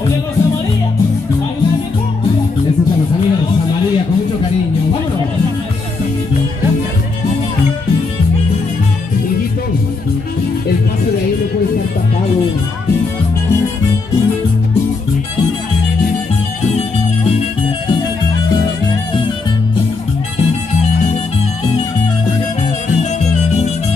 Oye, cumbia. Eso es los amigos con mucho cariño. ¡Vámonos! El paso de ahí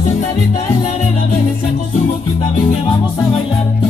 sentadita en la arena me decía con su boquita, ven que vamos a bailar.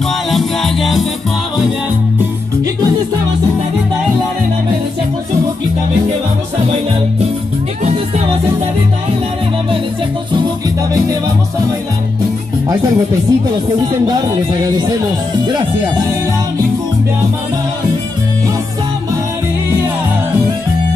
Fue a la playa, se fue a bañar. Y cuando estaba sentadita en la arena me decía con su boquita, ven que vamos a bailar. Y cuando estaba sentadita en la arena me decía con su boquita, ven que vamos a bailar. Ahí está el golpecito, los que gusten dar, les agradecemos. Gracias. Baila mi cumbia, mamá. Rosa María.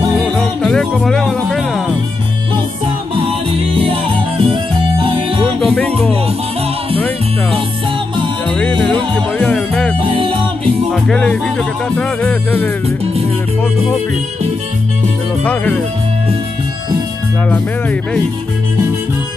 Baila mi cumbia, valemos la pena. mamá. Rosa María. Baila Un mi domingo, cumbia, mamá. 30 Abril, el último día del mes. Aquel edificio que está atrás ser el, el Post Office de Los Ángeles, la Alameda y May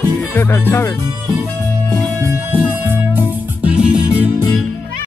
y César Chávez.